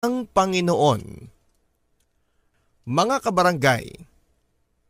ang Panginoon. Mga kabarangay,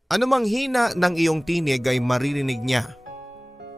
anumang hina ng iyong tinig ay maririnig niya.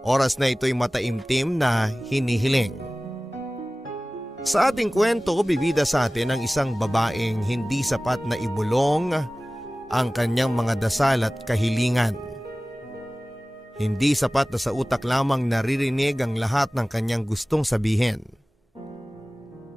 Oras na ito'y mataimtim na hinihiling. Sa ating kwento, bibida sa atin ang isang babaeng hindi sapat na ibulong ang kanyang mga dasal at kahilingan. Hindi sapat na sa utak lamang naririnig ang lahat ng kanyang gustong sabihin.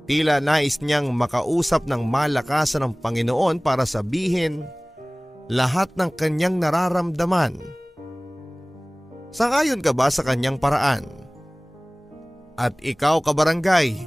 Tila nais niyang makausap ng malakasan ng Panginoon para sabihin lahat ng kanyang nararamdaman. Sangayon ka ba sa kanyang paraan? At ikaw kabarangay,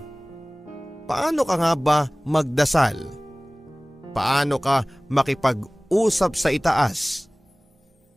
paano ka nga ba magdasal? Paano ka makipag-usap sa itaas?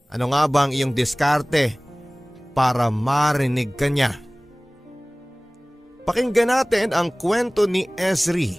Ano nga ba ang iyong diskarte para marinig ka niya? Pakinggan natin ang kwento ni Esri.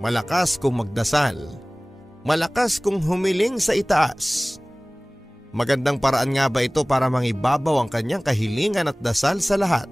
Malakas kong magdasal. Malakas kong humiling sa itaas. Magandang paraan nga ba ito para mangibabaw ang kanyang kahilingan at dasal sa lahat?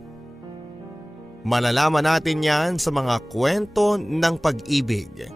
Malalaman natin yan sa mga kwento ng pag-ibig,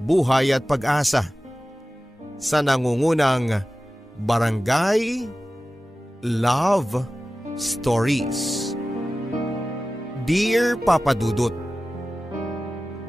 buhay at pag-asa sa nangungunang Barangay Love Stories. Dear Papa Dudut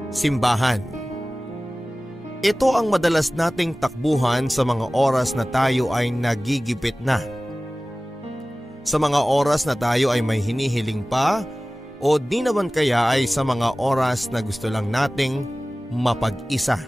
Simbahan Ito ang madalas nating takbuhan sa mga oras na tayo ay nagigipit na. Sa mga oras na tayo ay may hinihiling pa o di naman kaya ay sa mga oras na gusto lang nating mapag-isa.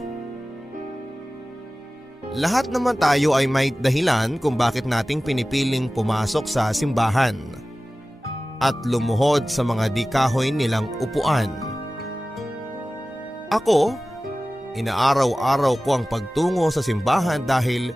Lahat naman tayo ay may dahilan kung bakit nating pinipiling pumasok sa simbahan at lumuhod sa mga dikahoy nilang upuan. Ako, inaaraw-araw ko ang pagtungo sa simbahan dahil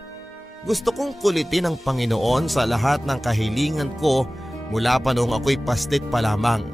gusto kong kulitin ang Panginoon sa lahat ng kahilingan ko mula pa noong ako'y pastit pa lamang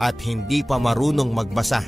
at hindi pa marunong magbasa.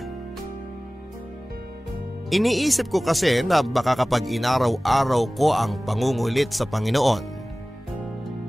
Iniisip ko kasi na baka kapag inaraw-araw ko ang pangungulit sa Panginoon,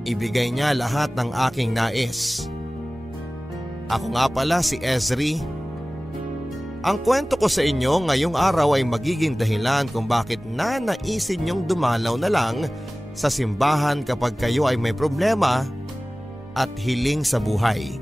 ibigay niya lahat ng aking nais ako nga pala si Ezri. Ang kwento ko sa inyo ngayong araw ay magiging dahilan kung bakit nanaisin niyong dumalaw na lang sa simbahan kapag kayo ay may problema at hiling sa buhay.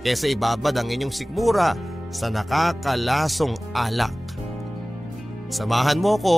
Kesa ibabad ang inyong sikmura sa nakakalasong alak. Samahan mo ko.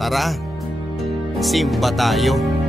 Tara, simba tayo.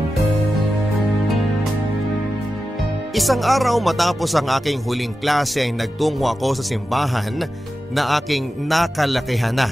Isang araw matapos ang aking huling klase ay nagtungo ako sa simbahan na aking nakalakihan na.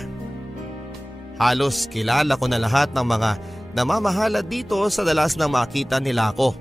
Halos kilala ko na lahat ng mga namamahala dito sa dalas na makita nila ako.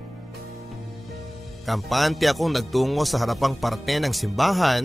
Kampante akong nagtungo sa harapang parte ng simbahan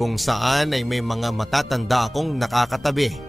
kung saan ay may mga matatanda akong nakakatabi.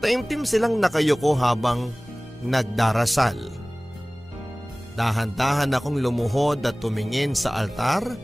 Taimtim silang nakayuko habang nagdarasal. Dahan-dahan akong lumuhod at tumingin sa altar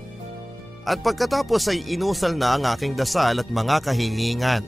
at pagkatapos ay inusal na ang aking dasal at mga kahilingan.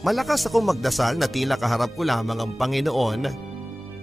Malakas akong magdasal na tila kaharap ko lamang ang Panginoon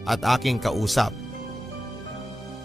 at aking kausap.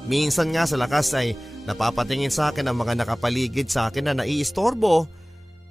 Minsan nga sa lakas ay napapatingin sa akin ang mga nakapaligid sa akin na naiistorbo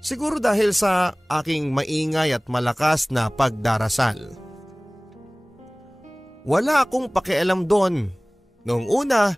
siguro dahil sa aking maingay at malakas na pagdarasal. Wala akong pakialam doon. Noong una,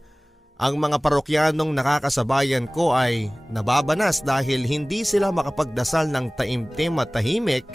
ang mga parokyanong nakakasabayan ko ay nababanas dahil hindi sila makapagdasal ng taimtim at tahimik.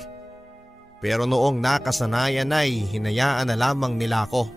Pero noong nakasanayan ay hinayaan na lamang nila ako.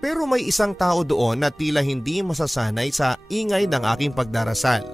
Pero may isang tao doon na tila hindi masasanay sa ingay ng aking pagdarasal.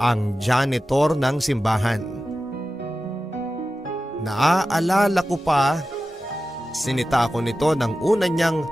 Ang janitor ng simbahan. Naaalala ko pa Sinita ako nito nang una niyang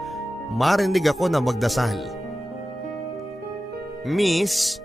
marinig ako na magdasal. Miss,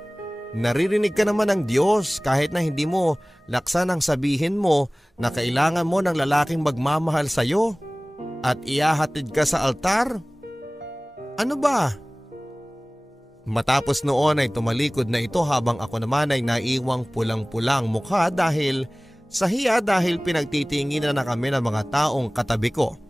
naririnig ka naman ng Diyos kahit na hindi mo laksan ang sabihin mo na kailangan mo ng lalaking magmamahal sa iyo at iyahatid ka sa altar? Ano ba? Matapos noon ay tumalikod na ito habang ako naman ay naiwang pulang-pulang mukha dahil sa hiya dahil pinagtitinginan na kami ng mga taong katabi ko.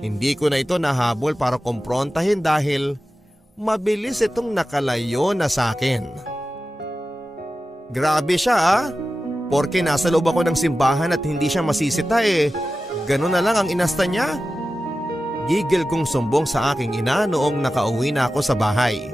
Hindi ko na ito nahabol para komprontahin dahil mabilis itong nakalayo na sa akin. Grabe siya ah. Porke nasa loob ako ng simbahan at hindi siya masisita eh. Ganun na lang ang inasta niya. Gigil kong sumbong sa aking ina noong nakauwi na ako sa bahay.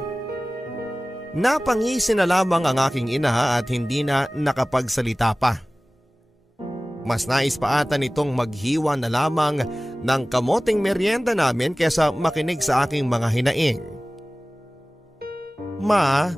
Napangisi na lamang ang aking ina at hindi na nakapagsalita pa. Mas nais pa ata nitong maghiwa na lamang ng kamoting merienda namin kesa makinig sa aking mga hinaing. Ma,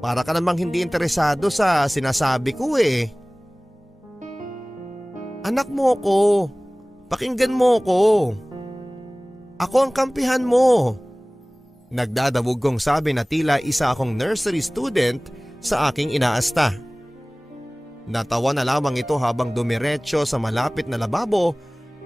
para ka namang hindi interesado sa sinasabi ko eh. Anak mo ko, pakinggan mo ko. Ako ang kampihan mo. Nagdadabog kong sabi na tila isa akong nursery student sa aking inaasta. Natawa na lamang ito habang dumiretso sa malapit na lababo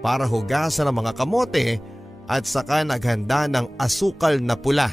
para hugasan ang mga kamote at saka naghanda ng asukal na pula.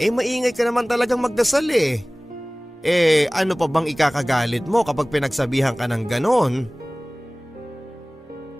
Eh maingay ka naman talagang magdasal eh. Eh ano pa bang ikakagalit mo kapag pinagsabihan ka ng ganon?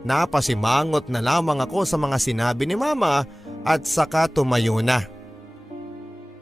Napasimangot na lamang ako sa mga sinabi ni mama at saka tumayo na.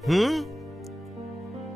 Hmm?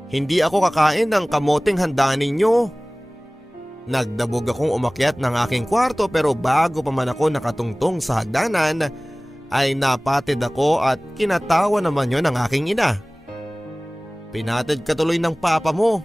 Hindi ako kakain ng kamoting handa ninyo. Nagdabog akong umakyat ng aking kwarto pero bago pa man ako nakatungtong sa hagdanan ay napatid ako at kinatawa naman yon ng aking ina. Pinatid ka tuloy ng papa mo.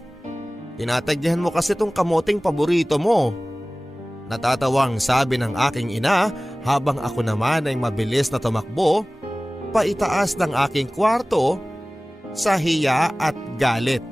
Tinatagyahan mo kasi tong kamoting paborito mo. Natatawang sabi ng aking ina habang ako naman ay mabilis na tumakbo paitaas ng aking kwarto sa hiya at galit.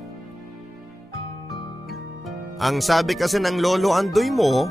Ang sabi kasi ng lolo Andoy mo,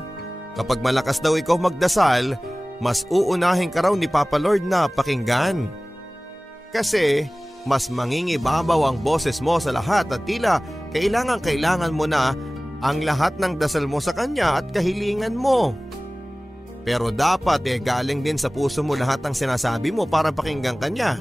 kapag malakas daw ikaw magdasal, mas uunahin ka raw ni Papa Lord na pakinggan. Kasi mas mangingibabaw ang boses mo sa lahat at tila kailangan kailangan mo na ang lahat ng dasal mo sa kanya at kahilingan mo. Pero dapat eh galing din sa puso mo lahat ng sinasabi mo para pakinggan kanya.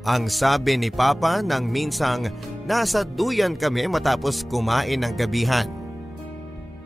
Ang sabi ni Papa nang minsang nasa duyan kami matapos kumain ng gabihan.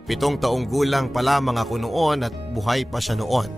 Pitong taong gulang pa lamang ako noon at buhay pa siya noon.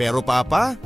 Pero Papa,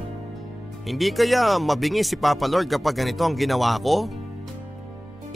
hindi kaya mabingi si Papa Lord kapag ganito ang ginawa ko?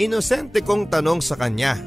Inosente kong tanong sa kanya.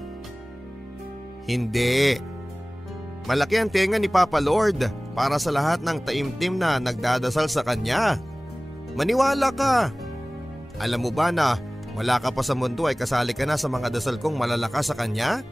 Hindi. Malaki ang tenga ni Papa Lord para sa lahat ng taimtim na nagdadasal sa kanya. Maniwala ka. Alam mo ba na wala ka pa sa mundo ay kasali ka na sa mga dasal kong malalakas sa kanya?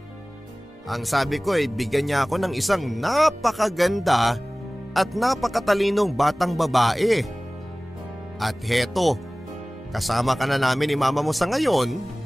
Ang sabi ko ay bigyan niya ako ng isang napakaganda at napakatalinong batang babae. At heto, kasama ka na namin ni mama mo sa ngayon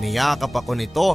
Niyakap ako nito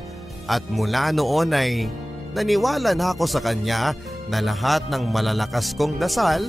at mula noon ay naniwala na ako sa kanya na lahat ng malalakas kong dasal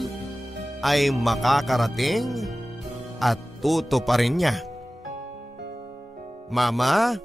ay makakarating at tuto pa rin niya. Mama,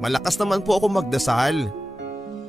malakas naman po ako magdasal.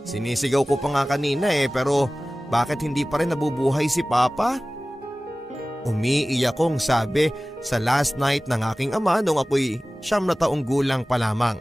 Sinisigaw ko pa nga kanina eh pero bakit hindi pa rin nabubuhay si Papa? Umiiyak kong sabi sa last night ng aking ama nung ako'y siyam na taong gulang pa lamang.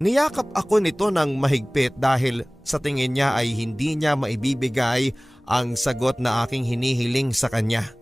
Niyakap ako nito ng mahigpit dahil sa tingin niya ay hindi niya maibibigay ang sagot na aking hinihiling sa kanya.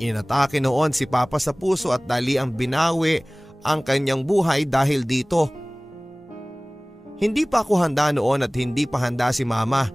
Inatake noon si Papa sa puso at dali ang binawi ang kanyang buhay dahil dito. Hindi pa ako handa noon at hindi pa handa si Mama.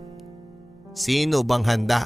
Sino bang handa?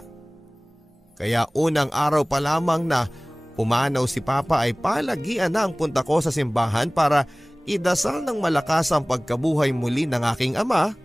Kaya unang araw pa lamang na pumanaw si Papa ay palagian na ang punta ko sa simbahan para idasal ng malakas ang pagkabuhay muli ng aking ama.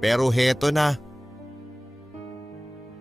Pero heto na.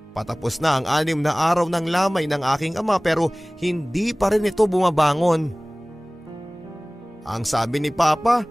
Patapos na ang anim na araw ng lamay ng aking ama pero hindi pa rin ito bumabangon. Ang sabi ni Papa,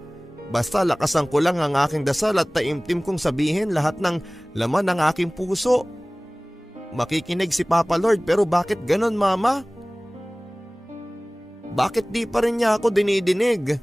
basta lakasan ko lang ang aking dasal at taimtim kong sabihin lahat ng laman ng aking puso. Makikinig si Papa Lord pero bakit ganon mama? Bakit di pa rin niya ako dinidinig?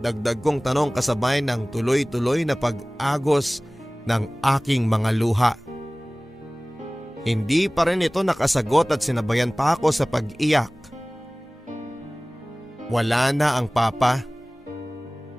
Dagdag kong tanong kasabay ng tuloy-tuloy na pag-agos ng aking mga luha. Hindi pa rin ito nakasagot at sinabayan pa ako sa pag-iyak. Wala na ang papa.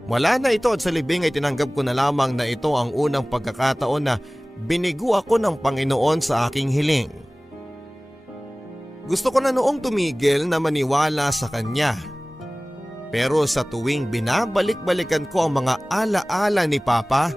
Wala na ito at sa libing ay tinanggap ko na lamang na ito ang unang pagkakataon na binigo ako ng Panginoon sa aking hiling. Gusto ko na noong tumigil na maniwala sa kanya. Pero sa tuwing binabalik-balikan ko ang mga alaala ni Papa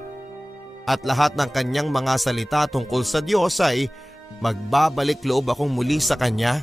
at lahat ng kanyang mga salita tungkol sa Diyos ay magbabalik loob akong muli sa kanya.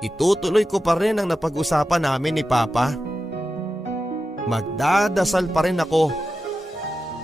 Itutuloy ko pa rin ang napag-usapan namin ni Papa. Magdadasal pa rin ako.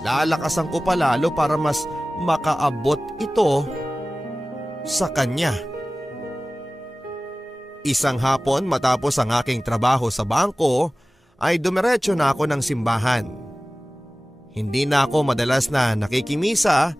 Lalakasan ko pa lalo para mas makaabot ito sa kanya. Isang hapon matapos ang aking trabaho sa bangko ay dumiretso na ako ng simbahan. Hindi na ako madalas na nakikimisa,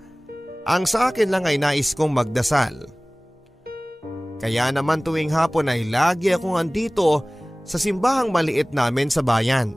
ang sa akin lang ay nais kong magdasal. Kaya naman tuwing hapon ay lagi akong andito sa simbahang maliit namin sa bayan.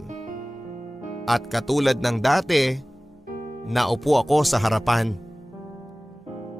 At katulad ng dati, naupo ako sa harapan.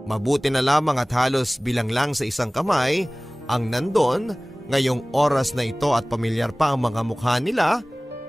Mabuti na lamang at halos bilang lang sa isang kamay ang nandon ngayong oras na ito at pamilyar pa ang mga mukha nila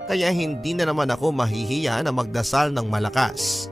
kaya hindi na naman ako mahihiya na magdasal ng malakas.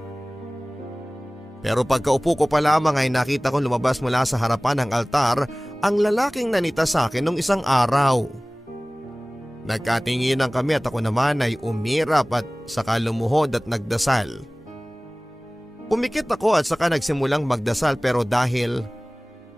Pero pagkaupo ko pa lamang ay nakita kong lumabas mula sa harapan ng altar ang lalaking nanita sa akin nung isang araw. Nagkatinginan kami at ako naman ay umirap at saka lumuhod at nagdasal. Pumikit ako at saka nagsimulang magdasal pero dahil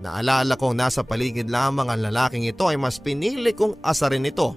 Naalala kong nasa paligid lamang ang lalaking ito ay mas pinili kong asarin ito.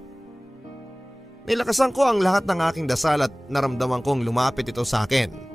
Nilakasan ko ang lahat ng aking dasal at naramdaman kong lumapit ito sa akin.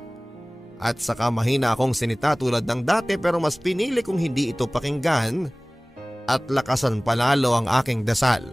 At saka mahina akong sinita tulad ng dati pero mas pinili kong hindi ito pakinggan at lakasan palalo ang aking dasal.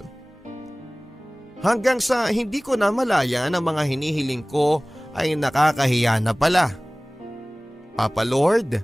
Hanggang sa hindi ko na malaya na mga hinihiling ko ay nakakahiya na pala. Papa Lord,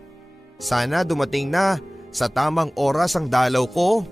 sana dumating na sa tamang oras ang dalaw ko.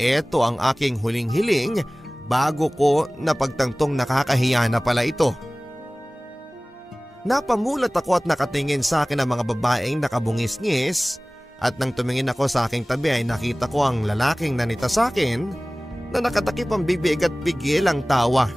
Ito ang aking huling hiling bago ko napagtangtong nakakahiya na pala ito. Napamulat ako at nakatingin sa akin ang mga babaeng nakabungis-ngis at nang tumingin ako sa aking tabi ay nakita ko ang lalaking nanita sa akin na nakatakip ang bibig at bigil ang tawa.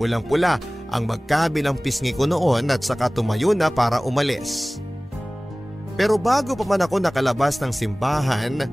Pulang-pula ang magkabilang pisngi ko noon at saka tumayo na para umalis. Pero bago pa man ako nakalabas ng simbahan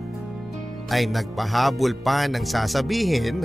ay nagpahabol pa ng sasabihin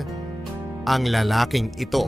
ang lalaking ito.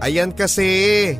Ayan kasi.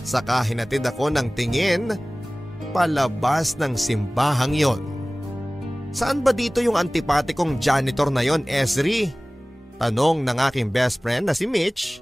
Saka hinatid ako ng tingin palabas ng simbahang yon. Saan ba dito yung antipatikong janitor na yon, Esri? Tanong ng aking best friend na si Mitch.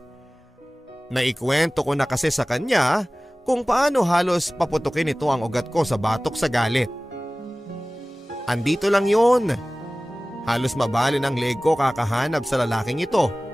Naikwento ko na kasi sa kanya kung paano halos paputukin ito ang ugat ko sa batok sa galit. Andito lang yun. Halos mabalin ang leg ko kakahanap sa lalaking ito.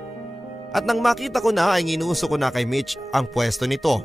At nang makita ko na ay ginuso ko na kay Mitch ang pwesto nito.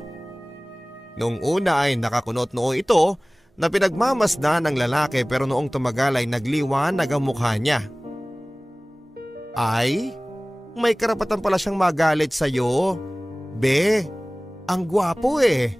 Noong una ay nakakunot noo ito na pinagmamasda ng lalaki pero noong tumagal ay nagliwanag ang mukha niya. Ay, may karapatan pala siyang magalit sa'yo. Be, ang gwapo eh.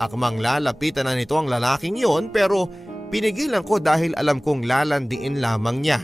Akmang lalapitan na nito ang lalaking yon pero pinigilan ko dahil alam kong lalandiin lamang niya.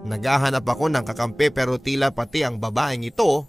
Naghahanap ako ng kakampi pero tila pati ang babaeng ito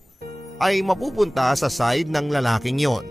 ay mapupunta sa side ng lalaking yon.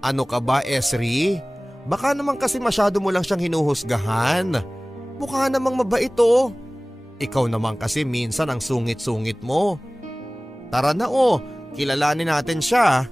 Ano ka ba Esri? Baka naman kasi masyado mo lang siyang hinuhusgahan. Mukha namang mabait to. Ikaw naman kasi minsan ang sungit-sungit mo. Tara na oh, kilalanin natin siya.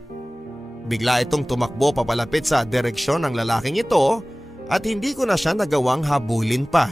Bigla itong tumakbo papalapit sa direksyon ng lalaking ito at hindi ko na siya nagawang habulin pa.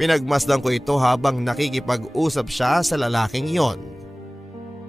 Pinagmasdan ko ito habang nakikipag-usap siya sa lalaking iyon.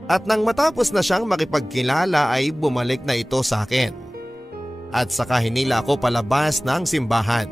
At nang matapos na siyang makipagkilala ay bumalik na ito sa akin. At saka hinila ako palabas ng simbahan.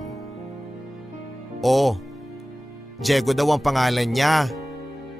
Oh, Diego daw ang pangalan niya.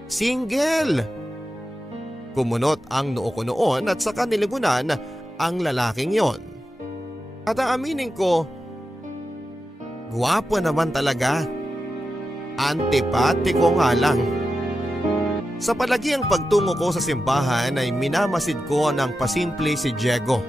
Single! Kumunot ang noo ko noon at saka niligunan ang lalaking yon. At aaminin ko, guwapo naman talaga. Antipatiko nga lang. Sa palagiang pagtungo ko sa simbahan ay minamasid ko ng pasimple si Diego.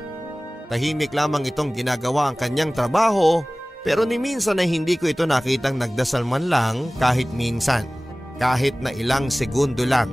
Tahimik lamang itong ginagawa ang kanyang trabaho pero ni minsan ay hindi ko ito nakitang nagdasal man lang kahit minsan. Kahit na ilang segundo lang.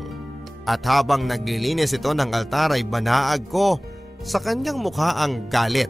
At habang naglilinis ito ng altar ay banaag ko sa kanyang mukha ang galit.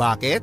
Bakit?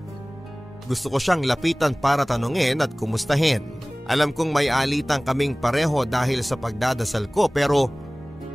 Gusto ko siyang lapitan para tanungin at kumustahin. Alam kong may alitan kaming pareho dahil sa pagdadasal ko pero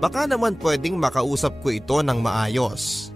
baka naman pwedeng makausap ko ito ng maayos.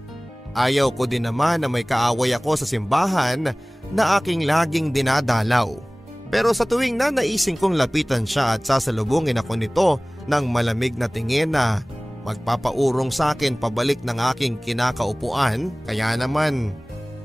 Ayaw ko din naman na may kaaway ako sa simbahan na aking laging dinadalaw. Pero sa tuwing na naising kong lapitan siya at sasalubungin ako nito ng malamig na tingin na magpapaurong sa akin pabalik ng aking kinakaupuan kaya naman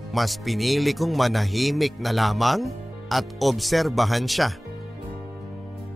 mas pinili kong manahimik na lamang at obserbahan siya.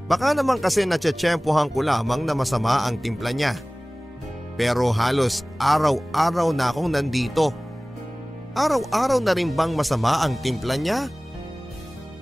Baka naman kasi natsatsyempohan ko lamang na masama ang timpla niya. Pero halos araw-araw na akong nandito. Araw-araw na rin bang masama ang timpla niya?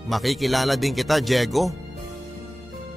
Makikilala din kita Diego.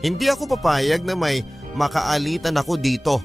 Hindi ako papayag na may makaalitan ako dito.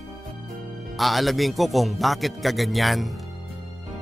Aalamin ko kung bakit ka ganyan.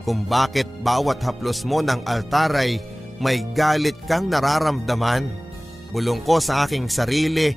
Kung bakit bawat haplos mo ng altar ay may galit kang nararamdaman. Bulong ko sa aking sarili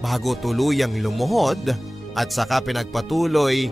bago tuluyang lumuhod at saka pinagpatuloy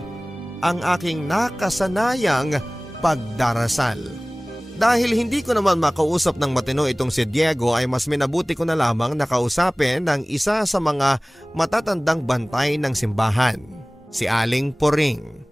ang aking nakasanayang pagdarasal. Dahil hindi ko naman makausap ng matino itong si Diego ay mas minabuti ko na lamang nakausapin ng isa sa mga matatandang bantay ng simbahan si Aling Poring.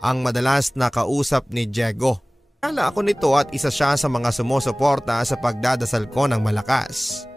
Ang madalas na kausap ni Diego. Kala ako nito at isa siya sa mga sumusuporta sa pagdadasal ko ng malakas.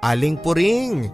Aling Puring!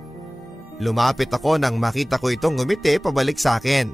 Lumapit ako nang makita ko itong ngumiti pabalik sa akin.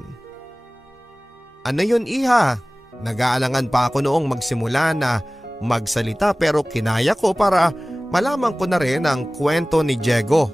Ano yun iha? Nag-aalangan pa ako noong magsimula na magsalita pero kinaya ko para malaman ko na rin ang kwento ni Diego.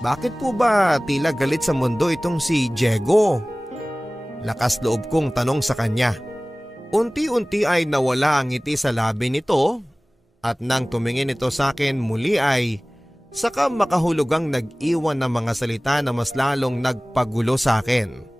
Bakit po ba tila galit sa mundo itong si Diego? Lakas loob kong tanong sa kanya. Unti-unti ay nawala ang ngiti sa labi nito at nang tumingin ito sa akin muli ay saka makahulugang nag-iwan ng mga salita na mas lalong nagpagulo sa akin.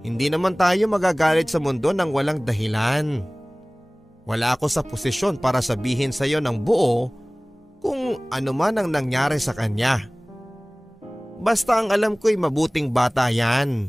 Hindi naman tayo magagalit sa mundo ng walang dahilan. Wala ako sa posisyon para sabihin sa iyo ng buo kung ano man ang nangyari sa kanya. Basta ang alam ko'y mabuting bata yan.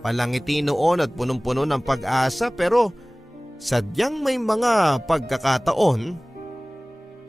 Palangiti noon at punong-puno ng pag-asa pero sadyang may mga pagkakataon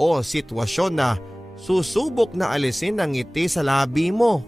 o sitwasyon na susubok na alisin ang ngiti sa labi mo.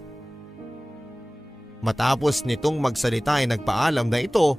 Matapos nitong magsalita ay nagpaalam na ito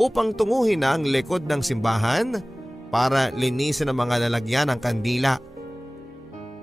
upang tunguhin ang likod ng simbahan para linisin ang mga lalagyan ng kandila.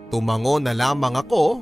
Tumango na lamang ako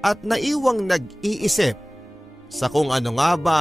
at naiwang nag-iisip sa kung ano nga ba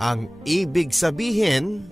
ang ibig sabihin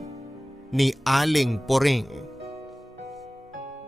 ni Aling Poring.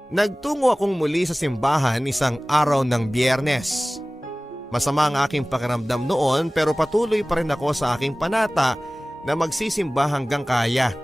Nagtungo akong muli sa simbahan isang araw ng biyernes. Masama ang aking pakiramdam noon pero patuloy pa rin ako sa aking panata na magsisimba hanggang kaya.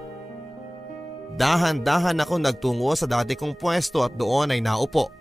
Dahan-dahan ako nagtungo sa dati kong pwesto at doon ay naupo.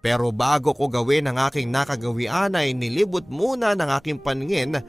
Pero bago ko gawin ang aking nakagawian ay nilibot muna ng aking paningin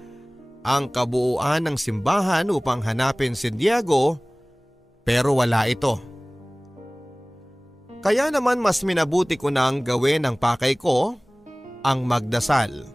ang kabuuan ng simbahan upang hanapin si Diego pero wala ito. Kaya naman mas minabuti ko nang gawin ang pakay ko ang magdasal.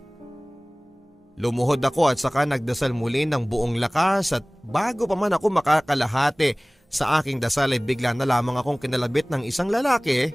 Lumuhod ako at saka nagdasal muli ng buong lakas at bago pa man ako makakalahati sa aking dasal ay bigla na lamang akong kinalabit ng isang lalaki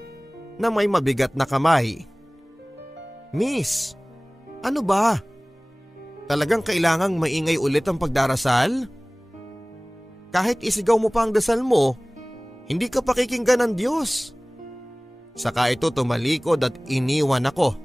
na may mabigat na kamay. Miss, ano ba? Talagang kailangang maingay ulit ang pagdarasal? Kahit isigaw mo pa ang dasal mo, hindi ka pakikinggan ng Diyos. Saka ito tumalikod at iniwan ako.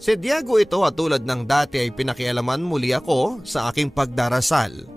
Si Diego ito at tulad ng dati ay pinakialaman muli ako sa aking pagdarasal.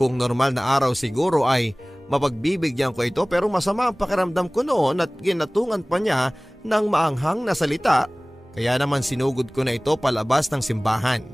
Kung normal na araw siguro ay Mapagbibigyan ko ito pero masama ang pakiramdam ko noon at ginatungan pa niya ng maanghang na salita kaya naman sinugod ko na ito palabas ng simbahan.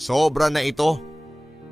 Sobra na ito.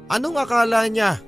Anong akala niya?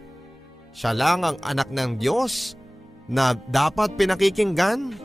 Siya lang ang anak ng Diyos na dapat pinakikinggan?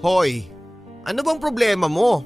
Hoy, ano bang problema mo?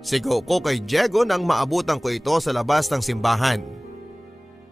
Sigaw ko kay Diego nang maabutan ko ito sa labas ng simbahan.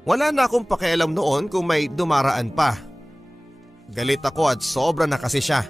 Wala na akong pakialam noon kung may dumaraan pa. Galit ako at sobra na kasi siya.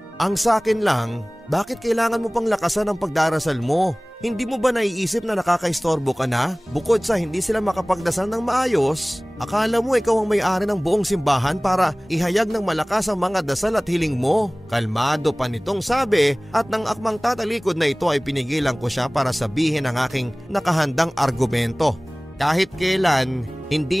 Ang sa akin lang, bakit kailangan mo pang lakasan ang pagdarasal mo? Hindi mo ba naiisip na nakakaistorbo ka na? Bukod sa hindi sila makapagdasal ng maayos, akala mo ikaw ang may-ari ng buong simbahan para ihayag ng malakas ang mga dasal at hiling mo. Kalmado pa nitong sabi at nang akmang tatalikod na ito ay pinigilan ko siya para sabihin ang aking nakahandang argumento. Kahit kailan, hindi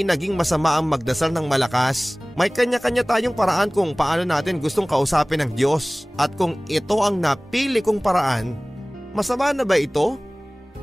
naging masama ang magdasal ng malakas. May kanya-kanya tayong paraan kung paano natin gustong kausapin ng Diyos. At kung ito ang napili kong paraan, Masama na ba ito?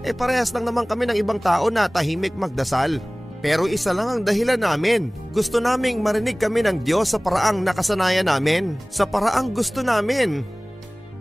Eh parehas lang naman kami ng ibang tao na tahimik magdasal. Pero isa lang ang dahilan namin. Gusto naming marinig kami ng Diyos sa paraang nakasanayan namin. Sa paraang gusto namin.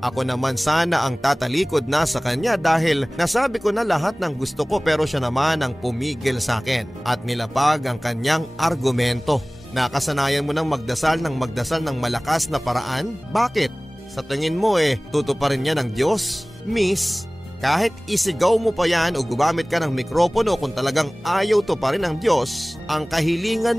Ako naman sana ang tatalikod na sa kanya dahil nasabi ko na lahat ng gusto ko pero siya naman ang pumigil sa akin at nilapag ang kanyang argumento. Nakasanayan mo ng magdasal ng magdasal ng malakas na paraan? Bakit? Sa tingin mo eh, tutuparin niya ng Diyos? Miss, kahit isigaw mo pa yan o gumamit ka ng mikropono kung talagang ayaw to pa rin ng Diyos, ang kahilingan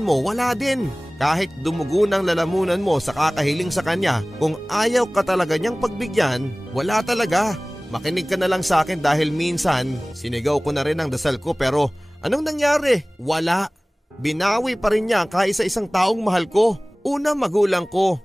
mo wala din. Kahit dumugo ng lalamunan mo sa kakahiling sa Kanya, kung ayaw ka talaga niyang pagbigyan, wala talaga. Makinig ka na lang sa akin dahil minsan sinigaw ko na rin ang dasal ko pero anong nangyari? Wala. Binawi pa rin niya kahit sa isang taong mahal ko. Una magulang ko.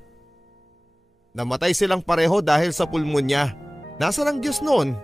Namatay silang pareho dahil sa pulmonya. Nasaan ang Diyos noon?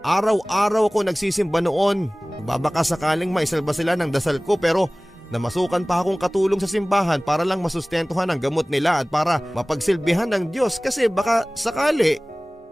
Araw-araw ako nagsisimba noon. Babaka sakaling maisalba sila ng dasal ko pero namasukan pa akong katulong sa simbahan para lang masustentuhan ang gamot nila at para mapagsilbihan ng Diyos kasi baka sakali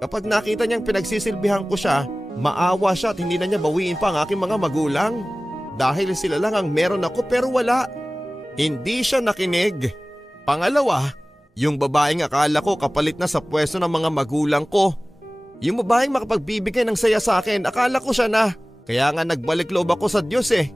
kapag nakita niyang pinagsisilbihan ko siya, maawa siya at hindi na niya bawiin pa ang aking mga magulang. Dahil sila lang ang meron ako pero wala. Hindi siya nakinig. Pangalawa, yung babaeng akala ko kapalit na sa pwesto ng mga magulang ko. Yung babaeng makapagbibigay ng saya sa akin, akala ko siya na. Kaya nga nagbalik loob ako sa Diyos eh.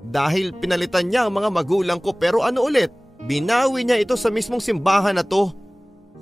Dahil pinalitan niya ang mga magulang ko pero ano ulit, binawi niya ito sa mismong simbahan na to.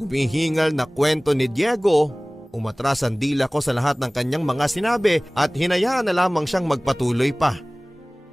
Humihingal na kwento ni Diego, umatras ang dila ko sa lahat ng kanyang mga sinabi at hinayaan na lamang siyang magpatuloy pa.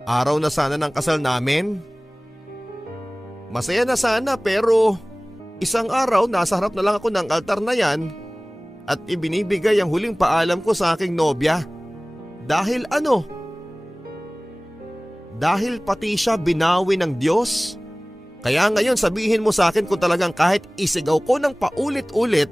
Araw na sana ng kasal namin. Masaya na sana pero Isang araw nasa harap na lang ako ng altar na yan at ibinibigay ang huling paalam ko sa aking nobya. Dahil ano? Dahil pati siya binawi ng Diyos? Kaya ngayon sabihin mo sa akin kung talagang kahit isigaw ko ng paulit-ulit,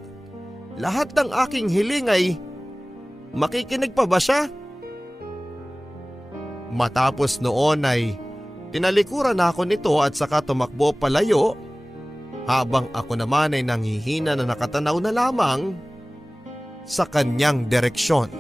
lahat ng aking hiling ay makikinig pa ba siya? Matapos noon ay tinalikuran ako nito at saka tumakbo palayo habang ako naman ay nanghihina na nakatanaw na lamang sa kanyang direksyon.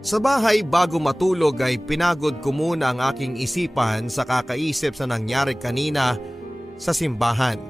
Sa bahay bago matulog ay pinagod ko muna ang aking isipan sa kakaisip sa nangyari kanina sa simbahan.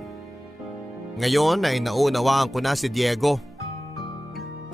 Ngayon ay naunawaan ko na si Diego.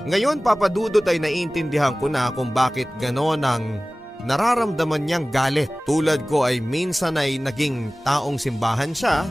Ngayon papadudot ay naiintindihan ko na kung bakit ganon ang nararamdaman niyang galit. Tulad ko ay minsan ay naging taong simbahan siya,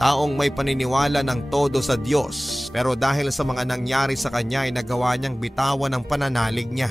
taong may paniniwala ng todo sa Diyos. Pero dahil sa mga nangyari sa kanya ay nagawa niyang bitawan ang pananalig niya.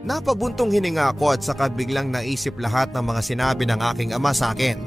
Napabuntong hininga ako at saka biglang naisip lahat ng mga sinabi ng aking ama sa akin.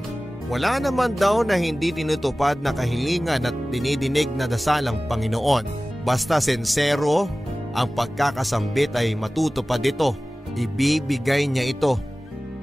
Wala naman daw na hindi tinutupad na kahilingan at dinidinig na dasal ang Panginoon. Basta sensero, ang pagkakasambit ay matutupad ito Ibibigay niya ito.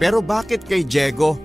Pero bakit kay Diego?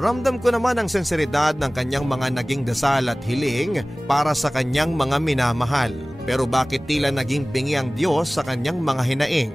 Ramdam ko naman ang senseridad ng kanyang mga naging dasal at hiling para sa kanyang mga minamahal. Pero bakit tila naging bingi ang Diyos sa kanyang mga hinaing?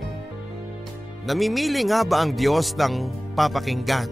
Namimili nga ba ang Diyos ng papakinggan?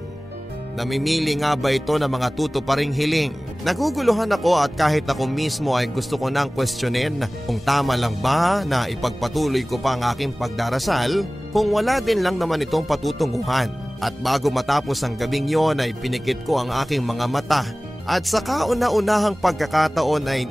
Namimili nga ba ito ng mga tutuparing hiling? Naguguluhan ako at kahit ako mismo ay gusto ko nang kwestiyonin kung tama lang ba na ipagpatuloy ko pa ang aking pagdarasal kung wala din lang naman itong patutunguhan. At bago matapos ang gabing yon ay pinikit ko ang aking mga mata at sa kauna-unahang pagkakataon ay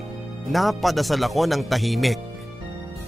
napadasal ako ng tahimik.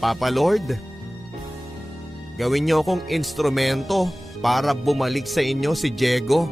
Papa Lord, gawin niyo akong instrumento para bumalik sa inyo si Diego.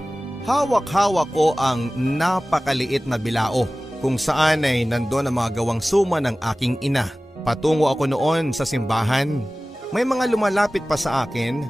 Hawak-hawak ko ang napakaliit na bilao kung saan ay nandoon ang mga gawang suma ng aking ina. Patungo ako noon sa simbahan may mga lumalapit pa sa akin.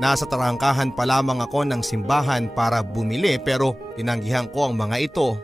Nasa tarangkahan pa lamang ako ng simbahan para bumili pero tinanggihan ko ang mga ito.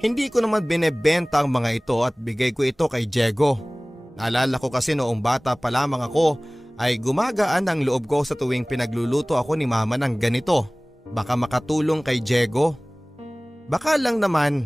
Hindi ko naman binebenta ang mga ito at bigay ko ito kay Diego. Alala ko kasi noong bata pa lamang ako ay gumagaan ang loob ko sa tuwing pinagluluto ako ni mama ng ganito. Baka makatulong kay Diego. Baka lang naman.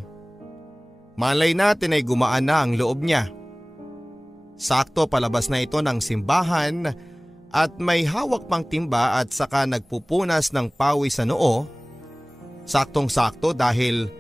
Malay natin ay gumaan na ang loob niya. Sakto palabas na ito ng simbahan at may hawak pang timba at saka nagpupunas ng pawis sa noo. Saktong sakto dahil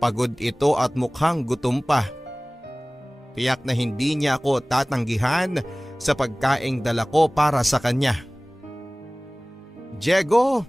pagod ito at mukhang gutom pa. Tiyak na hindi niya ako tatanggihan sa pagkaing dala ko para sa kanya. Diego!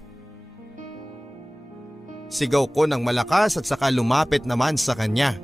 Sigaw ko ng malakas at saka lumapit naman sa kanya.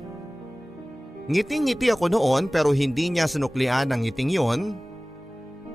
Ngiting-ngiti ako noon pero hindi niya sinuklian ang ngiting yon.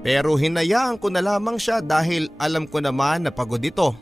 Pero hinayaan ko na lamang siya dahil alam ko naman na pagod ito.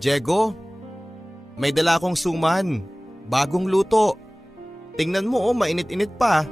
Diego, may dala akong suman, bagong luto. Tingnan mo oh, mainit-init pa.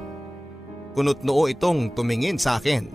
Kunot noo itong tumingin sa akin.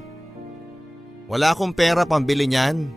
Wala akong pera pambili niyan.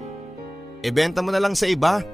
Ibenta mo na lang sa iba.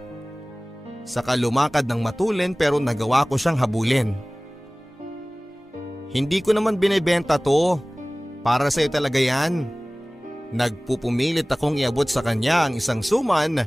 Saka lumakad ng matulin pero nagawa ko siyang habulin. Hindi ko naman binibenta to. Para sa iyo talaga yan. Nagpupumilit akong iabot sa kanya ang isang suman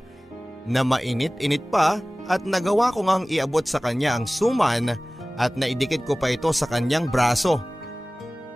na mainit-init pa at nagawa ko ngang iabot sa kanya ang suman at naidikit ko pa ito sa kanyang braso.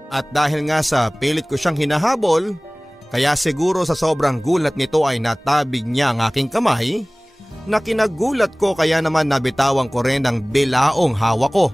At dahil nga sa pilit ko siyang hinahabol, kaya siguro sa sobrang gulat nito ay natabig niya ang aking kamay, na kinagulat ko kaya naman nabitawan ko rin ang bilaong hawak ko.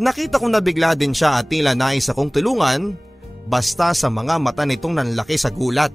Nakita kong nabigla din siya at tila nais akong tulungan basta sa mga mata nitong nanlaki sa gulat.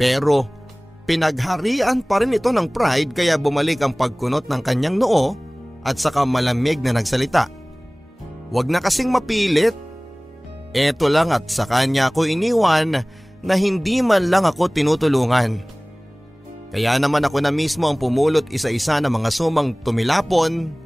Pero pinagharian pa rin ito ng pride kaya bumalik ang pagkunot ng kanyang noo at saka malamig na nagsalita. Huwag na kasing mapilit. Eto lang at sa kanya ako iniwan na hindi man lang ako tinutulungan. Kaya naman ako na mismo ang pumulot isa-isa ng mga sumang tumilapon.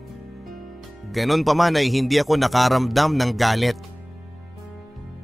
Ganon pa man ay hindi ako nakaramdam ng galit.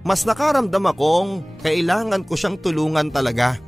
Mas nakaramdam akong kailangan ko siyang tulungan talaga.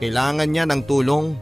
Kailangan niya ng tulong.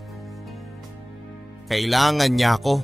Kailangan niya ako.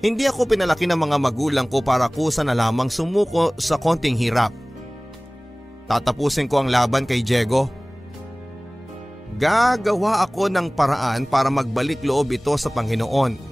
Hindi ako pinalaki ng mga magulang ko para kusa na lamang sumuko sa konting hirap. Tatapusin ko ang laban kay Diego. Gagawa ako ng paraan para magbalik loob ito sa Panginoon.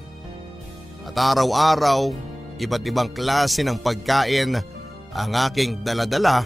At araw-araw, iba't ibang klase ng pagkain ang aking daladala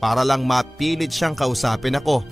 para lang mapilit siyang kausapin ako.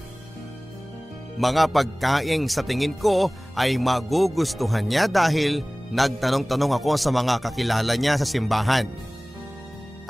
Mga pagkain sa tingin ko ay magugustuhan niya dahil Nagtanong-tanong ako sa mga kakilala niya sa simbahan.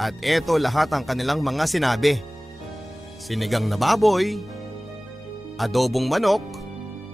At eto lahat ang kanilang mga sinabi. Sinigang na baboy, adobong manok,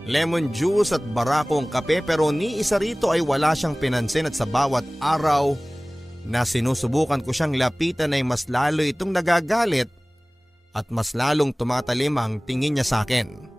lemon juice at barakong kape pero ni isa rito ay wala siyang pinansin at sa bawat araw na sinusubukan ko siyang lapitan ay mas lalo itong nagagalit at mas lalong tumatalim ang tingin niya sa akin.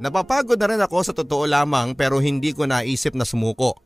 Napapagod na rin ako sa totoo lamang pero hindi ko naisip na sumuko.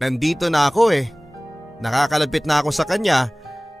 Nandito na ako eh. Nakakalapit na ako sa kanya.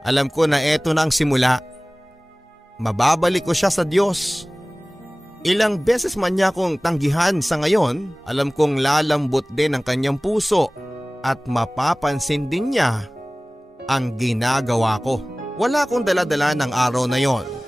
Alam ko na eto na ang simula. Mababalik ko siya sa Diyos. Ilang beses man niya akong tanggihan sa ngayon, alam kong lalambot din ang kanyang puso at mapapansin din niya ang ginagawa ko. Wala akong daladala ng araw na yon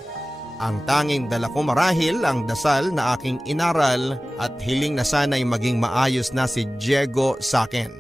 ang tanging dala ko marahil ang dasal na aking inaral at hiling na sana'y maging maayos na si Diego sa akin.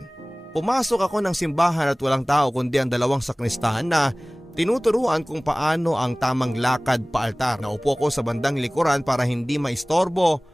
Pumasok ako ng simbahan at walang tao kundi ang dalawang sakristahan na tinuturuan kung paano ang tamang lakad pa altar. Naupo ko sa bandang likuran para hindi maistorbo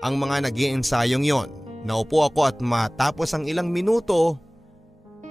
ang mga nag ensayong yon. Naupo ako at matapos ang ilang minuto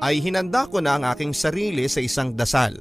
ay hinanda ko na ang aking sarili sa isang dasal.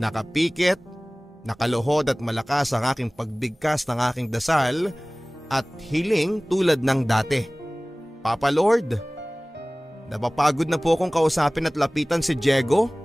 Nakapikit Nakaluhod at malakas ang aking pagbigkas ng aking dasal at hiling tulad ng dati. Papa Lord, napapagod na po akong kausapin at lapitan si Diego.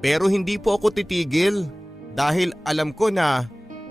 Pero hindi po ako titigil dahil alam ko na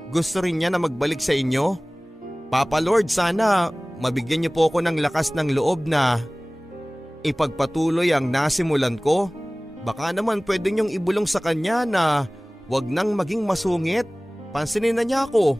gusto rin niya na magbalik sa inyo. Papa Lord, sana mabigyan niyo po ako ng lakas ng loob na ipagpatuloy ang nasimulan ko. Baka naman pwede niyong ibulong sa kanya na Huwag nang maging masungit. Pansinin na niya ako.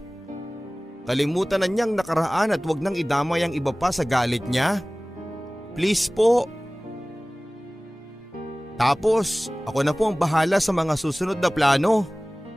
Kalimutan na niyang nakaraan at huwag nang idamay ang iba pa sa galit niya. Please po. Tapos ako na po ang bahala sa mga susunod na plano.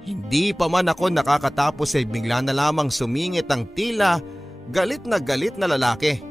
Hindi pa man ako nakakatapos ay bigla na lamang sumingit ang tila galit na galit na lalaki.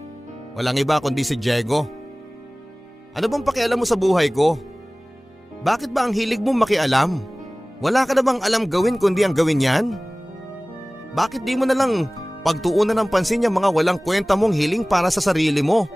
Walang iba kundi si Diego. Ano bang pakialam mo sa buhay ko? Bakit ba ang hilig mo makialam? Wala ka na bang alam gawin kundi ang gawin yan? Bakit di mo na lang pagtuunan ng pansin yung mga walang kwenta mong hiling para sa sarili mo?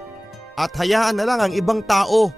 At hayaan na lang ang ibang tao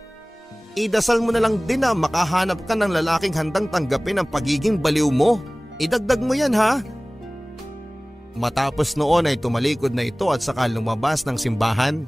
Idasal mo na lang din na makahanap ka ng lalaking handang tanggapin ang pagiging baliw mo. Idagdag mo yan ha. Matapos noon ay tumalikod na ito at saka lumabas ng simbahan.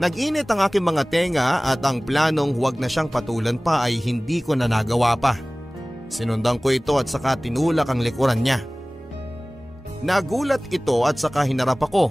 Nag-init ang aking mga tenga at ang planong huwag na siyang patulan pa ay hindi ko na nagawa pa. Sinundan ko ito at saka tinulak ang likuran niya. Nagulat ito at saka hinarap ako.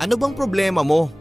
Ano bang problema mo?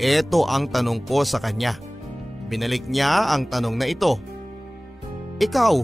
Ito ang tanong ko sa kanya. Binalik niya ang tanong na ito. Ikaw,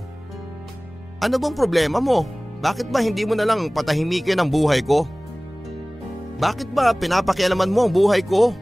ano bang problema mo? Bakit ba hindi mo na lang patahimikin ang buhay ko? Bakit ba pinapakialaman mo ang buhay ko?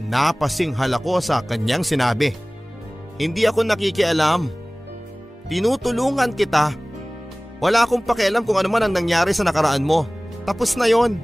Napasinghal ako sa kanyang sinabi. Hindi ako nakikialam. Tinutulungan kita. Wala akong pakialam kung ano man ang nangyari sa nakaraan mo. Tapos na yon.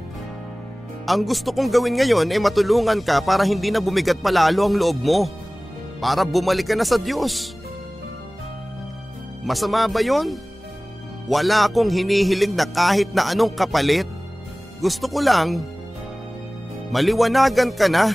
Ang gusto kong gawin ngayon ay matulungan ka para hindi na bumigat palalo ang loob mo para bumalik ka na sa Diyos. Masama ba yon? Wala akong hinihiling na kahit na anong kapalit. Gusto ko lang, maliwanagan ka na.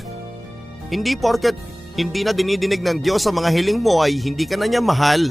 Hindi porket hindi na dinidinig ng Diyos sa mga hiling mo ay hindi ka na niya mahal.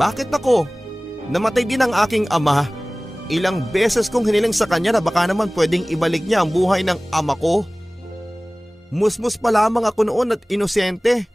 Bakit ako? Namatay din ang aking ama. Ilang beses kong hiniling sa kanya na baka naman pwedeng ibalik niya ang buhay ng ama ko. Musmus pa lamang ako noon at inosente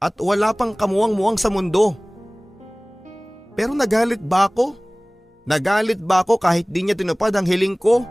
at wala pang kamuwang-muwang sa mundo. Pero nagalit ba ako? Nagalit ba ako kahit di niya tinupad ang hiling ko?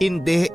Hindi.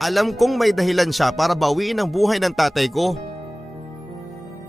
Alam kong may dahilan siya para bawiin ang buhay ng tatay ko.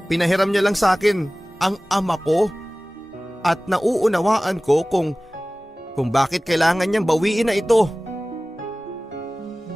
Pinahiram niya lang sa akin ang ama ko at nauunawaan ko kung kung bakit kailangan niyang bawiin na ito.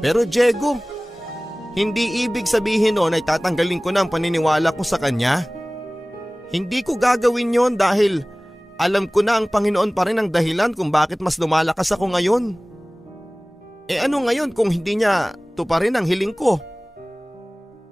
Pero Diego, hindi ibig sabihin noon ay tatanggalin ko na ang paniniwala ko sa kanya. Hindi ko gagawin yon dahil alam ko na ang Panginoon pa rin ang dahilan kung bakit mas lumalakas ako ngayon. E ano ngayon kung hindi niya tuparin ang hiling ko?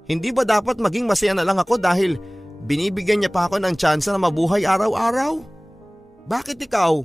Hindi ba dapat maging masaya na lang ako dahil binibigyan niya pa ako ng tsansa na mabuhay araw-araw? Bakit ikaw?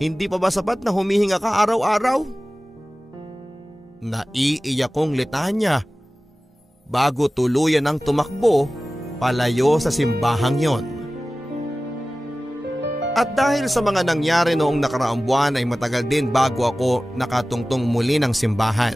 Hindi pa ba sapat na humihinga ka araw-araw? Naiiyak kong litanya bago tuluyan ang tumakbo palayo sa simbahang yon. At dahil sa mga nangyari noong nakaraang buwan ay matagal din bago ako nakatungtong muli ng simbahan.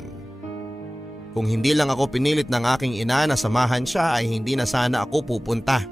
Kung hindi lang ako pinilit ng aking ina na samahan siya ay hindi na sana ako pupunta.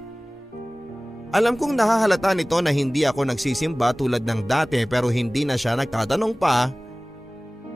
Alam kong nahahalata nito na hindi ako nagsisimba tulad ng dati pero hindi na siya nagtatanong pa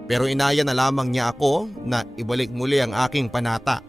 pero inaya na lamang niya ako na ibalik muli ang aking panata.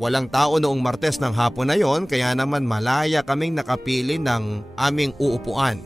Walang tao noong Martes ng hapon na yon kaya naman malaya kaming nakapili ng aming uupuan.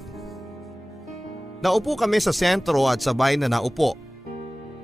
Naupo kami sa sentro at sabay na naupo.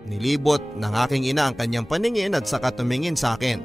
Nilibot ng aking ina ang kanyang paningin at saka tumingin sa akin.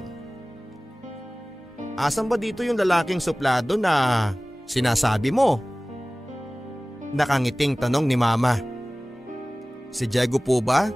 Asan ba dito yung lalaking suplado na sinasabi mo? Nakangiting tanong ni mama. Si Diego po ba?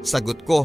Sagot ko.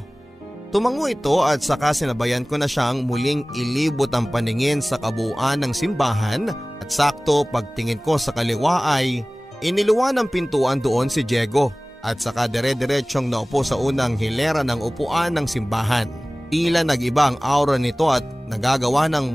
Tumango ito at saka sinabayan ko na siyang muling ilibot ang paningin sa kabuuan ng simbahan at sakto pagtingin ko sa kaliwa ay iniluwa ng pintuan doon si Diego at saka dire-diretsyong naupo sa unang hilera ng upuan ng simbahan. Tila nag-iba ang aura nito at nagagawa ng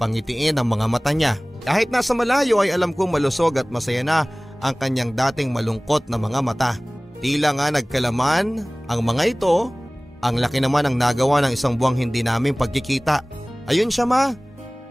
pangitiin ang mga mata niya. Kahit nasa malayo ay alam kong malusog at masaya na ang kanyang dating malungkot na mga mata. Tila nga nagkalaman ang mga ito, ang laki naman ang nagawa ng isang buwang hindi namin pagkikita. Ayun siya ma,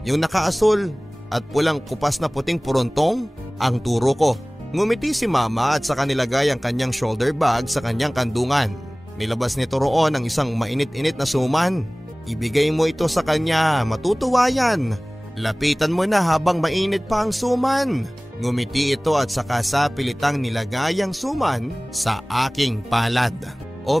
yung nakaasul at pulang kupas na puting purontong ang turo ko. Ngumiti si mama at sa kanilagay ang kanyang shoulder bag sa kanyang kandungan. Nilabas nito roon ang isang mainit-init na suman. Ibigay mo ito sa kanya, matutuwa yan. Lapitan mo na habang mainit pa ang suman. Ngumiti ito at saka sa pilitang nilagay ang suman sa aking palad. O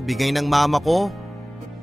bigay ng mama ko.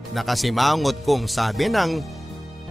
Nakasimangot kong sabi nang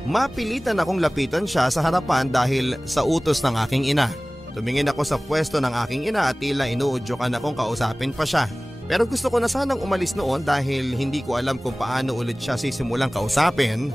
mapilitan akong lapitan siya sa harapan dahil sa utos ng aking ina. Tumingin ako sa pwesto ng aking ina at tila inuudyokan akong kausapin pa siya. Pero gusto ko na sanang umalis noon dahil hindi ko alam kung paano ulit siya sisimulang kausapin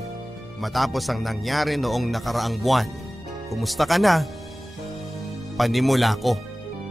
matapos ang nangyari noong nakaraang buwan. Kumusta ka na? Panimula ko.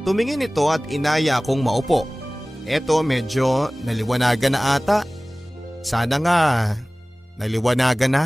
Tumingin ito at inaya akong maupo. Eto medyo naliwanagan na ata. Sana nga naliwanagan na.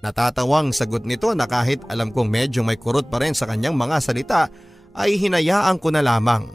Natatawang sagot nito na kahit alam kong medyo may kurot pa rin sa kanyang mga salita ay hinayaan ko na lamang.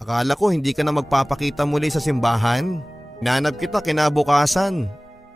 Akala ko hindi ka na magpapakita muli sa simbahan. Nanap kita kinabukasan.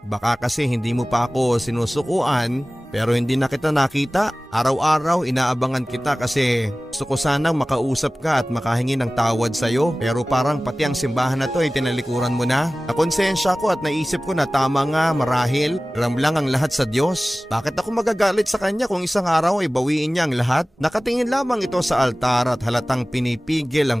Baka kasi hindi mo pa ako sinusukuan pero hindi na kita nakita. Araw-araw inaabangan kita kasi gusto ko sanang makausap ka at makahingi ng tawad sa'yo. Pero parang pati ang simbahan na to ay tinalikuran mo na. Nakonsensya ko at naisip ko na tama nga marahil. Ram lang ang lahat sa Diyos. Bakit ako magagalit sa kanya kung isang araw ay bawiin niya ang lahat? Nakatingin lamang ito sa altar at halatang pinipigil ang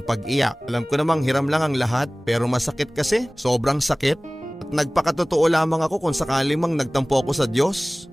pag-iyak. Alam ko namang hiram lang ang lahat pero masakit kasi. Sobrang sakit. At nagpakatotoo lamang ako kung sakali mang nagtampo ako sa Diyos.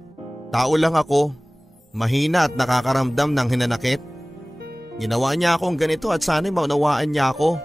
Tao lang ako, mahina at nakakaramdam ng hinanakit. Ginawa niya akong ganito at sana'y maunawaan niya ako.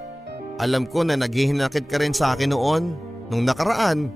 Alam ko na naghihinakit ka rin sa akin noon, nung nakaraan.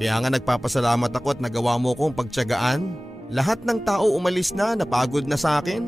Kaya nga nagpapasalamat ako at nagawa mo kong pagtyagaan. Lahat ng tao umalis na, napagod na sa akin.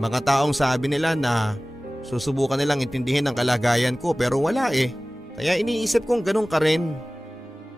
Mga taong sabi nila na susubukan nilang intindihin ang kalagayan ko pero wala eh. Kaya iniisip kong ganun ka rin.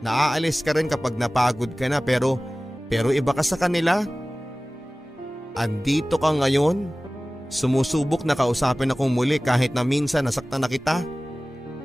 Naaalis ka rin kapag napagod ka na pero pero iba ka sa kanila. Andito ka ngayon. Sumusubok na kausapin akong muli kahit na minsan nasaktan na kita.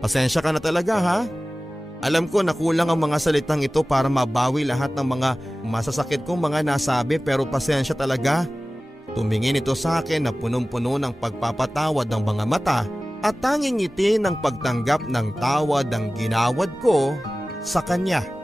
Pasensya ka na talaga ha. Alam ko na kulang ang mga salitang ito para mabawi lahat ng mga masasakit kong mga nasabi pero pasensya talaga. Tumingin ito sa akin na punong-puno ng pagpapatawad ng mga mata at tanging ngiti ng pagtanggap ng tawad ang ginawad ko sa kanya.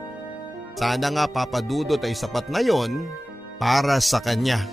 Sana nga papadudot ay sapat na yon para sa kanya.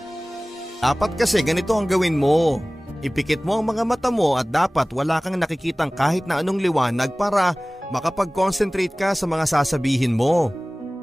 Dapat kasi ganito ang gawin mo. Ipikit mo ang mga mata mo at dapat wala kang nakikitang kahit na anong liwanag para makapag-concentrate ka sa mga sasabihin mo.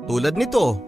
Tulad nito,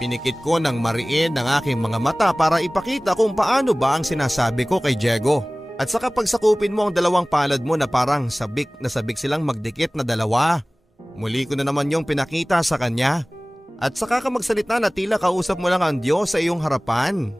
pinikit ko ng mariin ng aking mga mata para ipakita kung paano ba ang sinasabi ko kay Diego. At saka pagsakupin mo ang dalawang palad mo na parang sabik na sabik silang magdikit na dalawa. Muli ko na naman yung pinakita sa kanya. At saka ka magsalita na tila kausap mo lang ang Diyos sa iyong harapan.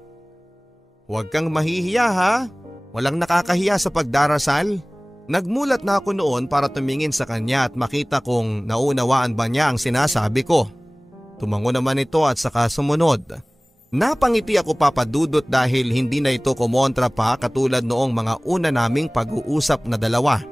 Huwag kang mahihiya ha. Walang nakakahiya sa pagdarasal. Nagmulat na ako noon para tumingin sa kanya at makita kung naunawaan ba niya ang sinasabi ko. Tumango naman ito at saka sumunod. Napangiti ako papadudot dahil hindi na ito kumontra pa katulad noong mga una naming pag-uusap na dalawa.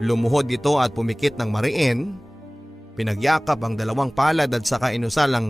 Lumuhod ito at pumikit ng mariin Pinagyakap ang dalawang palad at saka inusal ang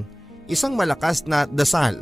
isang malakas na dasal.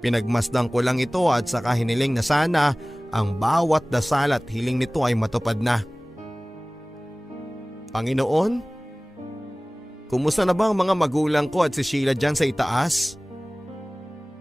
Pinagmasdan ko lang ito at saka hiniling na sana ang bawat dasal at hiling nito ay matupad na. Panginoon, kumusta na ba ang mga magulang ko at si Sheila dyan sa itaas?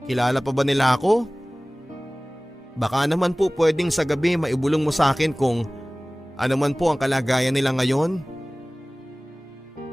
Kilala pa ba nila ako? Baka naman po pwedeng sa gabi maibulong mo sa akin kung ano man po ang kalagayan nila ngayon.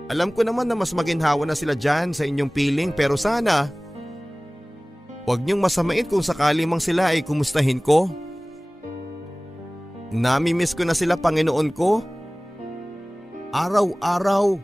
Alam ko naman na mas maginhawa na sila dyan sa inyong piling pero sana Huwag niyong masamain kung sakali mang sila ay kumustahin ko. Namimiss ko na sila Panginoon ko. Araw-araw.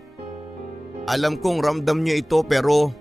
Alam kong ramdam niyo ito pero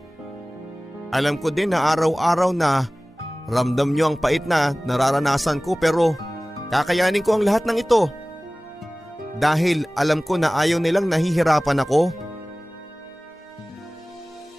alam ko din na araw-araw na ramdam niyo ang pait na nararanasan ko pero kakayanin ko ang lahat ng ito. Dahil alam ko na ayaw nilang nahihirapan ako.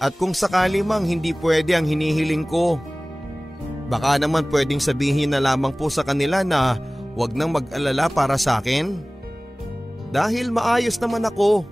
At kung sakali mang hindi pwede ang hinihiling ko, baka naman pwedeng sabihin na lamang po sa kanila na wag nang mag-alala para sa akin. Dahil maayos naman ako.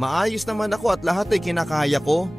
Maayos naman ako at lahat ay kinakaya ko.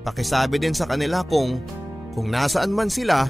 Pakisabi din sa kanila kung kung nasaan man sila,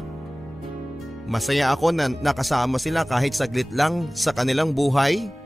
masaya ako na nakasama sila kahit saglit lang sa kanilang buhay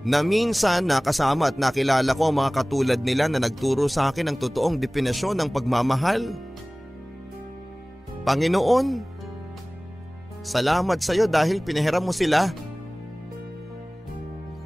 na minsan nakasama at nakilala ko ang mga katulad nila na nagturo sa akin ng totoong definasyon ng pagmamahal. Panginoon, salamat sa iyo dahil pinahiram mo sila.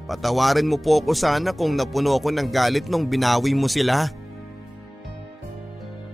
Patawarin mo po ako sana kung napuno ako ng galit nung binawi mo sila.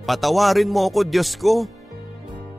Patawarin mo ako Diyos ko.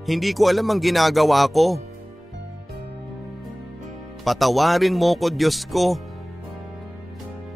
Hindi ko alam ang ginagawa ko. Patawarin mo ko Diyos ko.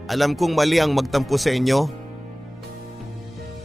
Alam kong mali ang magtampo sa inyo.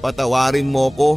Patawarin mo ko.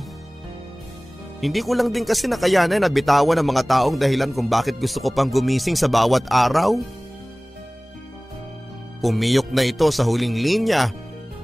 Hindi ko lang din kasi nakayanan na bitawan ng mga taong dahilan kung bakit gusto ko pang gumising sa bawat araw. Pumiyok na ito sa huling linya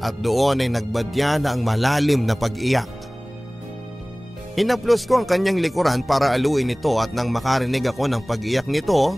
at doon ay nagbadya na ang malalim na pag-iyak. Hinaplos ko ang kanyang likuran para aluin ito at nang makarinig ako ng pag-iyak nito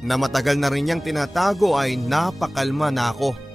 na matagal na rin niyang tinatago ay napakalma na ako.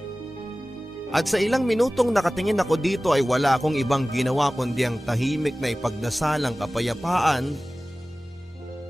At sa ilang minutong nakatingin ako dito ay wala akong ibang ginawa kundi ang tahimik na ipagdasal ang kapayapaan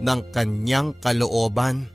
ng kanyang kalooban.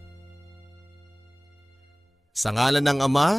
Sa ngalan ng Ama,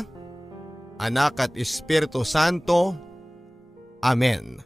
Anak at Espiritu Santo. Amen.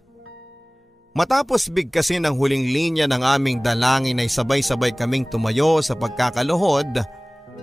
Matapos bigkasin ang huling linya ng aming dalangin ay sabay-sabay kaming tumayo sa pagkakaluhod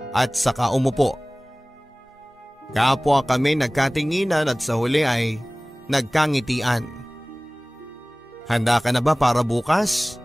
at saka umupo. Kapwa kami nagkatinginan at sa huli ay nagkangitian. Handa ka na ba para bukas?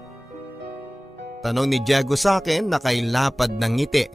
Tanong ni Diego sa akin na kay lapad ng ngiti.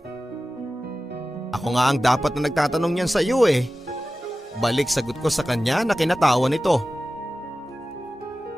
Ako nga ang dapat na nagtatanong niyan sa iyo eh. Balik sagot ko sa kanya na kinatawa nito.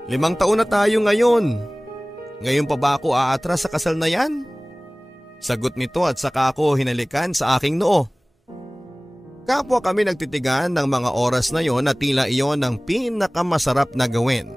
Limang taon na tayo ngayon. Ngayon pa ba ako aatras sa kasal na yan? Sagot nito at saka ako hinalikan sa aking noo. Kapwa kami nagtitigan ng mga oras na yon at tila iyon ang pinakamasarap na gawin.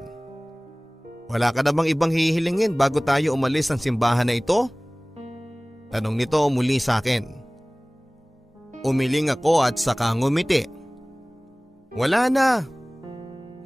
Wala ka na bang ibang hihilingin bago tayo umalis ng simbahan na ito? Tanong nito muli sa akin. Umiling ako at saka ngumiti. Wala na.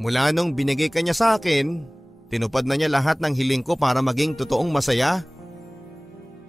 Mula nung binigay ka niya sa akin, tinupad na niya lahat ng hiling ko para maging totoong masaya.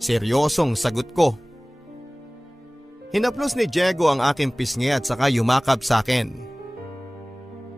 Seryosong sagot ko. Hinaplos ni Diego ang aking pisngi at saka yumakap sa akin.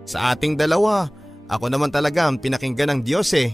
Sa ating dalawa, ako naman talaga ang pinakinggan ng Diyos eh.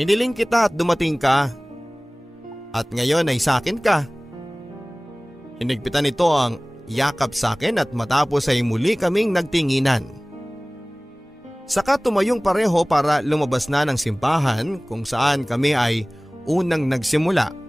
Hiniling kita at dumating ka. At ngayon ay sa akin ka. Hinigpitan nito ang yakap sa akin at matapos ay muli kaming nagtinginan. Saka tumayong pareho para lumabas na ng simbahan kung saan kami ay unang nagsimula.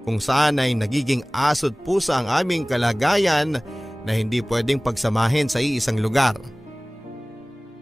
Kung saan ay nagiging asot pusa ang aming kalagayan na hindi pwedeng pagsamahin sa iisang lugar.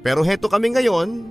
Pero heto kami ngayon,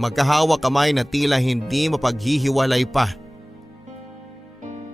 magkahawa kamay na tila hindi mapaghihiwalay pa.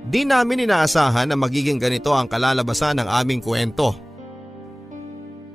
Di namin inaasahan na magiging ganito ang kalalabasan ng aming kwento.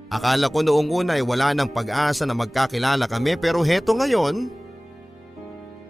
Akala ko noong una ay wala ng pag-asa na magkakilala kami pero heto ngayon,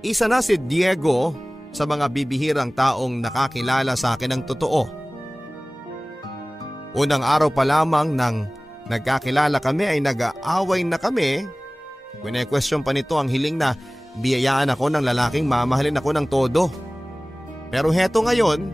isa na si Diego sa mga bibihirang taong nakakilala sa akin ng totoo. Unang araw pa lamang nang nagkakilala kami ay nag-aaway na kami. Kune-question pa nito ang hiling na biyayaan ako ng lalaking mamahalin ako ng todo. Pero heto ngayon,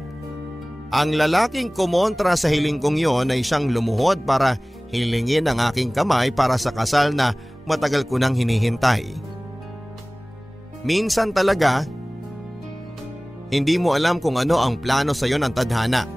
ang lalaking kumontra sa hiling kong yon ay siyang lumuhod para hilingin ang aking kamay para sa kasal na matagal ko nang hinihintay. Minsan talaga, hindi mo alam kung ano ang plano sa iyo ng tadhana.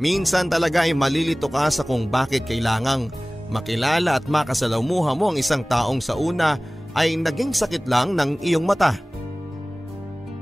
Minsan talaga ay malilito ka sa kung bakit kailangang makilala at makasalamuha mo ang isang taong sa una ay naging sakit lang ng iyong mata.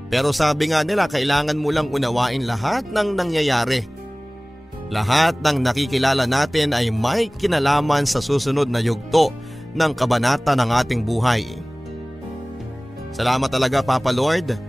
Pero sabi nga nila kailangan mo lang unawain lahat ng nangyayari. Lahat ng nakikilala natin ay may kinalaman sa susunod na yugto ng kabanata ng ating buhay. Salamat talaga Papa Lord.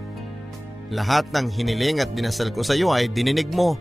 Lahat ng hiniling at dinasal ko sa iyo ay dininig mo.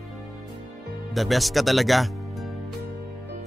The best ka talaga.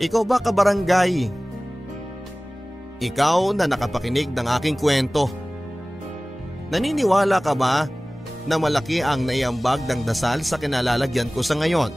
Ikaw ba kabarangay? Ikaw na nakapakinig ng aking kwento. Naniniwala ka ba na malaki ang naiambag ng dasal sa kinalalagyan ko sa ngayon.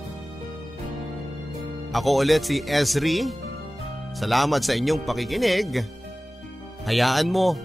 Ako ulit si Ezri. Salamat sa inyong pakikinig. Hayaan mo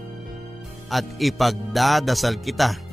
at ipagdadasal kita.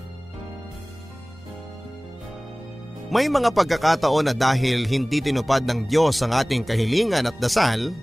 May mga pagkakataon na dahil hindi tinupad ng Diyos ang ating kahilingan at dasal,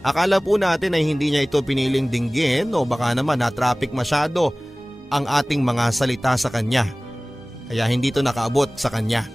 akala po natin ay hindi niya ito piniling dinggin o baka naman na-traffic masyado ang ating mga salita sa Kanya kaya hindi to nakaabot sa kanya.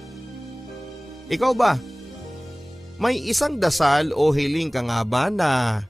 Ikaw ba? May isang dasal o hiling ka nga ba na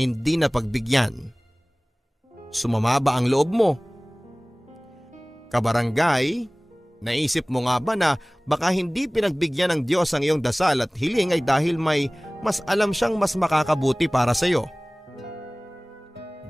hindi na pagbigyan? Sumama ba ang loob mo? Kabarangay, naisip mo nga ba na baka hindi pinagbigyan ng Diyos ang iyong dasal at hiling ay dahil may mas alam siyang mas makakabuti para sa iyo?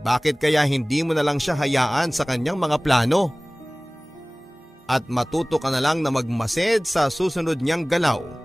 Bakit kaya hindi mo na lang siya hayaan sa kanyang mga plano? At matuto ka na lang na magmased sa susunod niyang galaw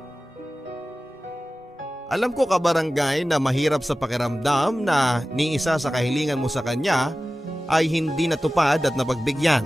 alam ko kabarangay na mahirap sa pakiramdam na ni isa sa kahilingan mo sa kanya ay hindi natupad at napagbigyan.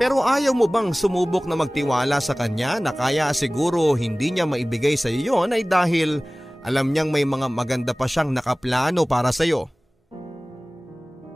Pero ayaw mo bang sumubok na magtiwala sa kanya na kaya siguro hindi niya maibigay sa iyo yon ay dahil alam niyang may mga maganda pa siyang nakaplano para sa iyo.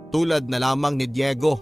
Tulad na lamang ni Diego.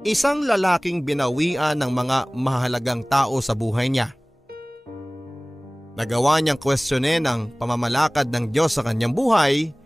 Isang lalaking binawian ng mga mahalagang tao sa buhay niya. Nagawa niyang kwestiyonin ang pamamalakad ng Diyos sa kanyang buhay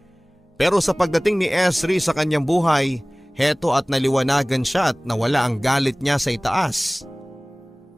pero sa pagdating ni Esri sa kanyang buhay, heto at naliwanagan siya at nawala ang galit niya sa itaas.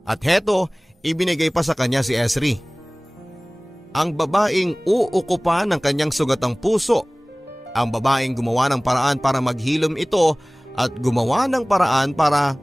At heto, ibinigay pa sa kanya si Esri. Ang babaeng uukupa ng kanyang sugatang puso. Ang babaeng gumawa ng paraan para maghilom ito at gumawa ng paraan para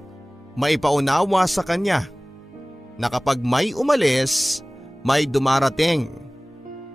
maipaunawa sa kanya na kapag may umalis may dumarating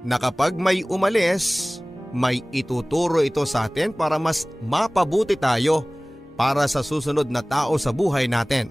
na kapag may umalis, may ituturo ito sa atin para mas mapabuti tayo para sa susunod na tao sa buhay natin.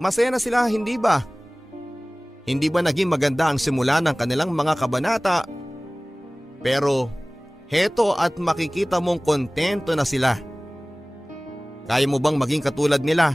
Masaya na sila hindi ba? Hindi ba naging maganda ang simula ng kanilang mga kabanata? Pero heto at makikita mong kontento na sila. Kaya mo bang maging katulad nila?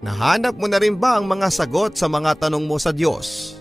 Nahanap mo na rin ba ang mga sagot sa mga tanong mo sa Diyos?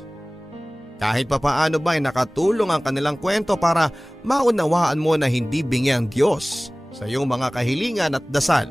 Kahit papaano ba ay nakatulong ang kanilang kwento para maunawaan mo na hindi bingi ang Diyos sa iyong mga kahilingan at dasal.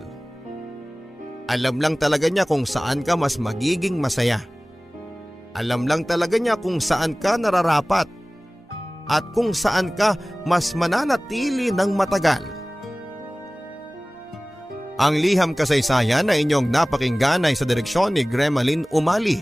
Alam lang talaga niya kung saan ka mas magiging masaya. Alam lang talaga niya kung saan ka nararapat at kung saan ka mas mananatili ng matagal. Ang liham kasaysayan na inyong napakinggan ay sa direksyon ni Gremlin Umali.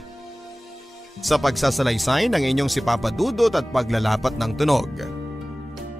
Sa pagsasalaysay ng inyong si Papa Dudot at paglalapat ng tunog.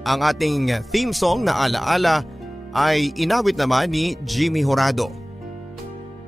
Ang ating theme song na alaala ay inawit naman ni Jimmy Horado.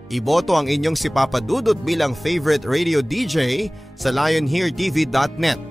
Iboto ang inyong si Papa Dudot bilang favorite radio DJ sa lionheartv.net.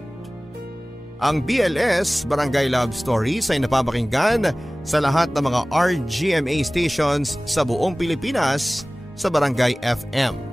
Ang BLS Barangay Love Stories ay napapakinggan sa lahat ng mga RGMA stations sa buong Pilipinas sa Barangay FM.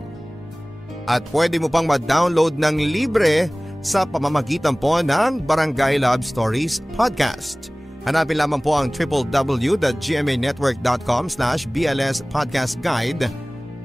At pwede mo pang ma-download ng libre sa pamamagitan po ng Barangay Love Stories Podcast. Hanapin lamang po ang www.gmanetwork.com slash BLS Podcast Guide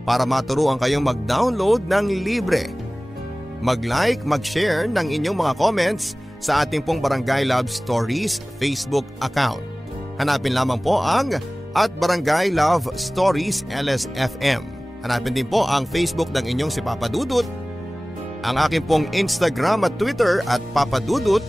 para maturuan kayong mag-download ng libre. Mag-like, mag-share ng inyong mga comments sa ating pong Barangay Love Stories Facebook account. Hanapin lamang po ang at Barangay Love Stories LSFM. Hanapin din po ang Facebook ng inyong si Papa Dudut, ang aking pong Instagram at Twitter at Papa Dudut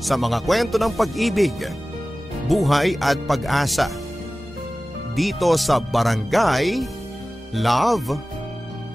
sa mga kwento ng pag-ibig, buhay at pag-asa. Dito sa Barangay Love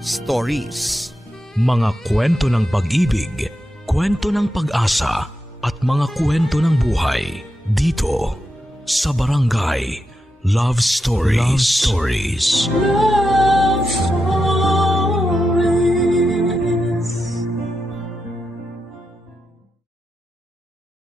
Stories. Mga kwento ng pag-ibig, kwento ng pag-asa at mga kwento ng buhay dito sa Barangay Love Stories. Love Stories. Love.